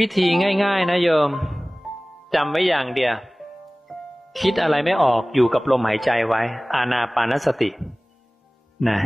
วิธีง่าย ๆ นะโยมจำไว้อย่างเดียวคิดอะไรไม่ออกอยู่กับลมหายใจไว้ อานาปานสตินะ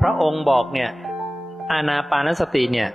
พระองค์บอกเนี่ยอานาปานสติเนี่ย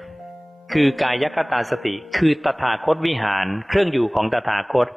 คือกายคตาสติ คือตถาคตวิหาร เครื่องอยู่ของตถาคต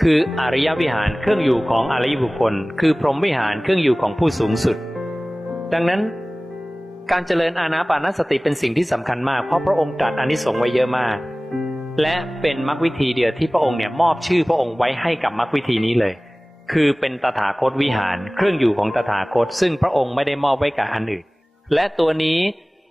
คืออริยวิหารเครื่องอยู่ของอริยบุคคล คือพรหมวิหารเครื่องอยู่ของผู้สูงสุด ดังนั้น การเจริญอานาปานสติเป็นสิ่งที่สำคัญมาก เพราะพระองค์ตรัสอนิสงส์ไว้เยอะมาก และเป็นมรรควิธีเดียวที่พระองค์เนี่ยมอบชื่อพระองค์ไว้ให้กับมรรควิธีนี้เลย คือเป็นตถาคตวิหาร เครื่องอยู่ของตถาคต ซึ่งพระองค์ไม่ได้มอบไว้กับอันอื่น และตัวนี้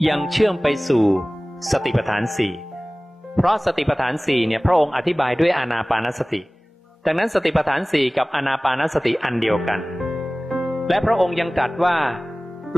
ยังเชื่อมไปสู่สติปัฏฐานสี่เพราะสติปัฏฐานสี่เนี่ยพระองค์อธิบายด้วยอานาปานสติ ดังนั้นสติปัฏฐานสี่กับอานาปานสติอันเดียวกัน และพระองค์ยังตรัสว่า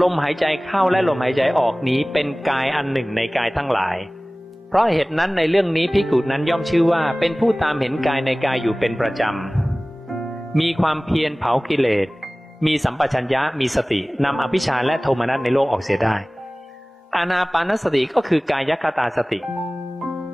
ลมหายใจเข้าและลมหายใจออกนี้เป็นกายอันหนึ่งในกายทั้งหลาย เพราะเหตุนั้นในเรื่องนี้พิกุนั้นย่อมชื่อว่า เป็นผู้ตามเห็นกายในกายอยู่เป็นประจำ มีความเพียรเผากิเลส มีสัมปชัญญะมีสตินำอภิชาและโทมนัสในโลกออกเสียได้ อานาปานสติก็คือกายคตาสติ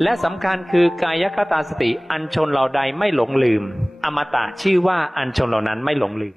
และสำคัญคือกายคตาสติอันชนเราใดไม่หลงลืม อมตะชื่อว่าอันชนเหล่านั้นไม่หลงลืม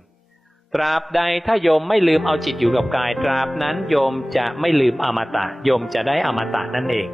ตราบใดถ้าโยมไม่ลืมเอาจิตอยู่กับกาย ตราบนั้นโยมจะไม่ลืมอมตะ โยมจะได้อมตะนั่นเอง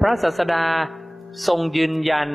พระศาสดาทรงยืนยัน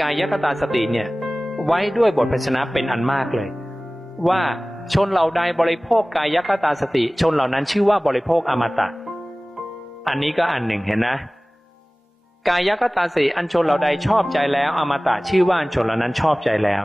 กายคตาสติเนี่ยไว้ด้วยบทพชนะเป็นอันมากเลย ว่าชนเหล่าใดบริโภคกายคตาสติ ชนเหล่านั้นชื่อว่าบริโภคอมตะ อันนี้ก็อันหนึ่งเห็นนะ กายคตาสติอันชนเหล่าใดชอบใจแล้ว อมตะชื่อว่าอันชนเหล่านั้นชอบใจแล้ว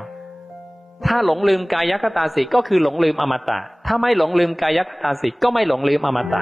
ถ้าหลงลืมกายคตาสิก็คือหลงลืมอมตะ ถ้าไม่หลงลืมกายคตาสิก็ไม่หลงลืมอมตะ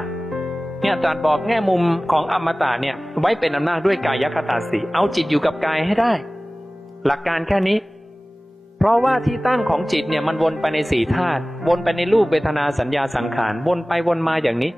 เนี่ยตรัสบอกแง่มุมของอมตะเนี่ยไว้เป็นอำนาจด้วยกายคตาสิเอาจิตอยู่กับกายให้ได้ หลักการแค่นี้ เพราะว่าที่ตั้งของจิตเนี่ยมันวนไปในสี่ธาตุวนไปในรูปเวทนาสัญญาสังขารวนไปวนมาอย่างนี้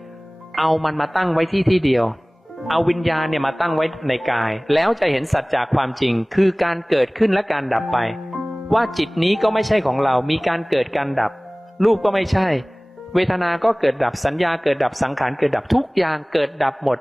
เอามันมาตั้งไว้ที่ที่เดียว เอาวิญญาณเนี่ยมาตั้งไว้ในกาย แล้วจะเห็นสัจจากความจริง คือการเกิดขึ้นและการดับไป ว่าจิตนี้ก็ไม่ใช่ของเรา มีการเกิดการดับ รูปก็ไม่ใช่ เวทนา ก็เกิดดับ สัญญา เกิดดับ สังขาร เกิดดับ ทุกอย่างเกิดดับหมด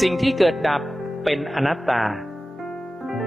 สิ่งที่เกิดดับเป็นอนัตตา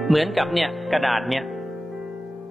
เหมือนกับเนี่ยกระดาษเนี่ย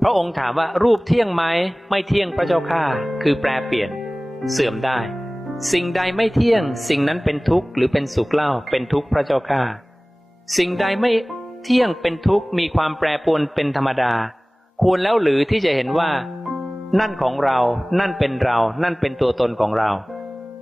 พระองค์ถามว่ารูปเที่ยงไหม ไม่เที่ยงพระเจ้าข้า คือแปรเปลี่ยน เสื่อมได้ สิ่งใดไม่เที่ยง สิ่งนั้นเป็นทุกข์หรือเป็นสุขเล่า เป็นทุกข์พระเจ้าข้า สิ่งใดไม่เที่ยงเป็นทุกข์ มีความแปรปรวนเป็นธรรมดา ควรแล้วหรือที่จะเห็นว่า นั่นของเรา นั่นเป็นเรา นั่นเป็นตัวตนของเรา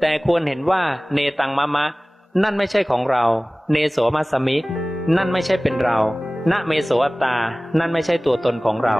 แต่ควรเห็นว่าเนตังมะมะ นั่นไม่ใช่ของเรา เนโสมัสมิ นั่นไม่ใช่เป็นเราณเมโสอัตตา นั่นไม่ใช่ตัวตนของเรา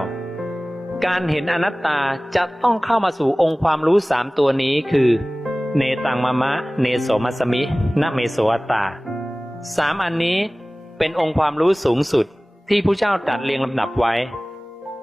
การเห็นอนัตตาจะต้องเข้ามาสู่องค์ความรู้สามตัวนี้คือ เนตังมะมะ เนโสมัสมิณเมโสอัตตาสามอันนี้เป็นองค์ความรู้สูงสุดที่ผู้เจ้าตรัดเรียงลำดับไว้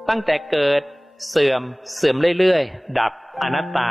ตั้งแต่เกิดเสื่อมเสื่อมเรื่อยๆ ดับอนัตตา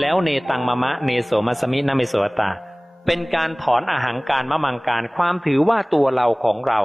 แล้วเนตังมะมะเนโสมัสมิณเมโสอัตตา เป็นการถอนอาหังการมะมังการความถือว่าตัวเราของเรา